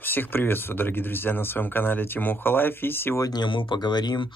Всех приветствую, дорогие друзья, на своем канале Тимоха Life. И сегодня мы поговорим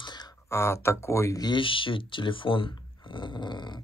о такой вещи. Телефон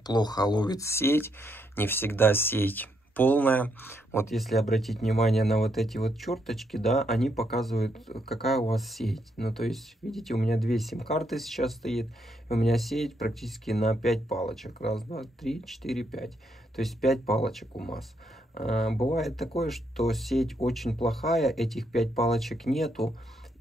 плохо ловит сеть, не всегда сеть полная. Вот если обратить внимание на вот эти вот черточки, да, они показывают, какая у вас сеть. Ну, то есть, видите, у меня две сим-карты сейчас стоит, у меня сеть практически на 5 палочек. Раз, два, три, четыре, пять. То есть 5 палочек у нас. Э, бывает такое, что сеть очень плохая, этих 5 палочек нету,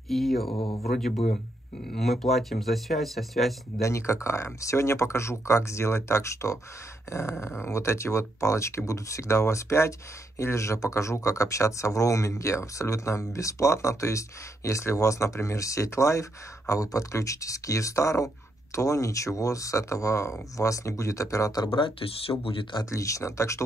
и э, вроде бы мы платим за связь, а связь да никакая. Сегодня покажу, как сделать так, что э, вот эти вот палочки будут всегда у вас 5, или же покажу, как общаться в роуминге абсолютно бесплатно. То есть, если у вас, например, сеть Live, а вы подключитесь к Киевстару, то ничего с этого вас не будет оператор брать, то есть все будет отлично. Так что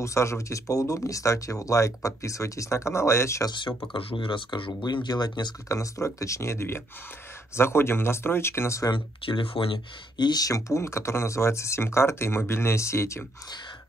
усаживайтесь поудобнее, ставьте лайк, подписывайтесь на канал, а я сейчас все покажу и расскажу. Будем делать несколько настроек, точнее две. Заходим в настройки на своем телефоне и ищем пункт, который называется сим-карты и мобильные сети.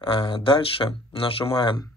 Э, дальше нажимаем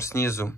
снизу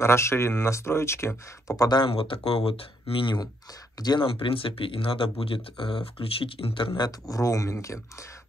расширенные настроечки, попадаем в вот такое вот меню, где нам, в принципе, и надо будет э, включить интернет в роуминге.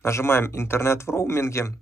Нажимаем интернет в роуминге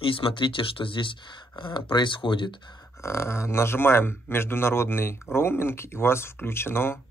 и смотрите, что здесь э, происходит. Э, нажимаем международный роуминг, и у вас включено,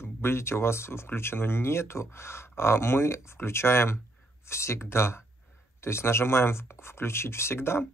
видите, у вас включено нету, а мы включаем всегда. То есть нажимаем включить всегда,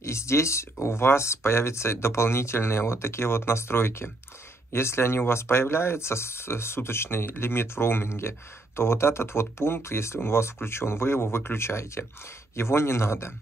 и здесь у вас появятся дополнительные вот такие вот настройки. Если они у вас появляются, суточный лимит в роуминге, то вот этот вот пункт, если он у вас включен, вы его выключаете. Его не надо.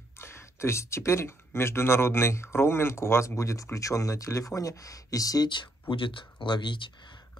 То есть теперь международный роуминг у вас будет включен на телефоне, и сеть будет ловить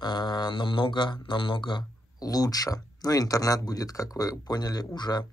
намного-намного э, лучше. Ну, интернет будет, как вы поняли, уже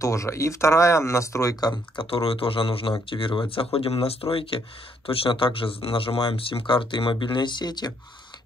тоже. И вторая настройка, которую тоже нужно активировать. Заходим в настройки, точно так же нажимаем сим-карты и мобильные сети.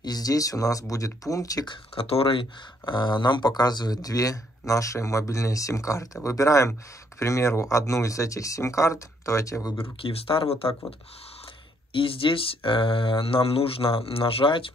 И здесь у нас будет пунктик, который э, нам показывает две наши мобильные сим-карты. Выбираем, к примеру, одну из этих сим-карт. Давайте я выберу Kyivstar вот так вот. И здесь э, нам нужно нажать.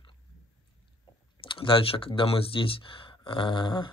Дальше, когда мы здесь... Э,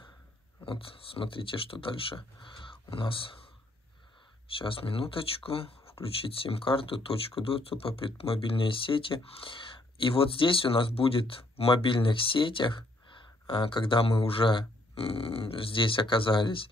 вот смотрите, что дальше у нас. Сейчас, минуточку. Включить сим-карту, точку доступа, мобильные сети. И вот здесь у нас будет в мобильных сетях, а, когда мы уже здесь оказались,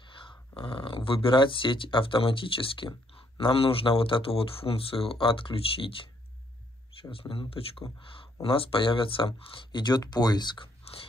а, выбирать сеть автоматически. Нам нужно вот эту вот функцию отключить. Сейчас, минуточку. У нас появится, идет поиск.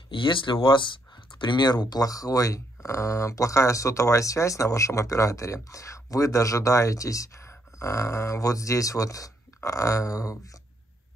Если у вас, примеру, плохой Э, плохая сотовая связь на вашем операторе, вы дожидаетесь э, вот здесь вот э,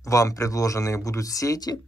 вам предложенные будут сети,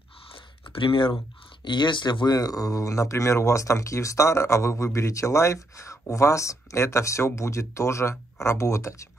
к примеру. И если вы, например, у вас там Kyivstar, а вы выберете Live, у вас это все будет тоже работать.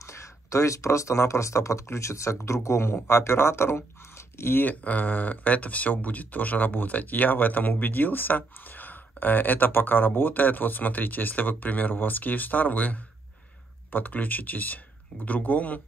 То есть просто-напросто подключиться к другому оператору, и э, это все будет тоже работать. Я в этом убедился. Э, это пока работает. Вот смотрите, если вы, к примеру, у вас Kyivstar, вы подключитесь к другому.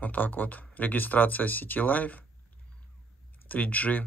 Вот так вот. Регистрация сети Live 3G.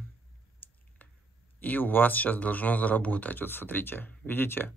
И у вас сейчас должно заработать. Вот смотрите, видите?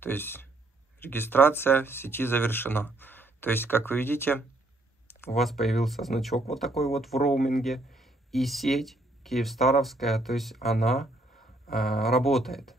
То есть регистрация сети завершена. То есть, как вы видите, у вас появился значок вот такой вот в роуминге. И сеть Киевстаровская, то есть она Э, работает.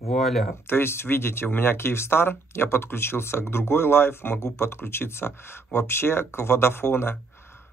Вуаля. То есть, видите, у меня Kyivstar, я подключился к другой Live, могу подключиться вообще к Vodafone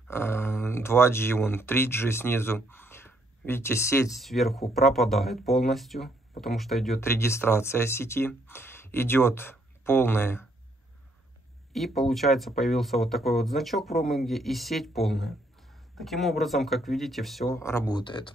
2G, он 3G снизу. Видите, сеть сверху пропадает полностью, потому что идет регистрация сети, идет полная. И получается, появился вот такой вот значок в роуминге и сеть полная. Таким образом, как видите, все работает.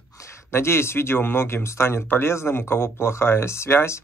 Надеюсь, видео многим станет полезным. У кого плохая связь,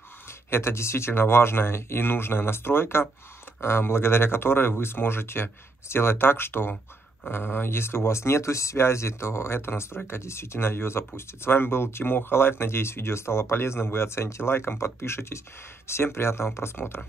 это действительно важная и нужная настройка, э, благодаря которой вы сможете сделать так, что э, если у вас нет связи, то эта настройка действительно ее запустит. С вами был Тимо Халайф. Надеюсь, видео стало полезным. Вы оцените лайком, подпишитесь. Всем приятного просмотра.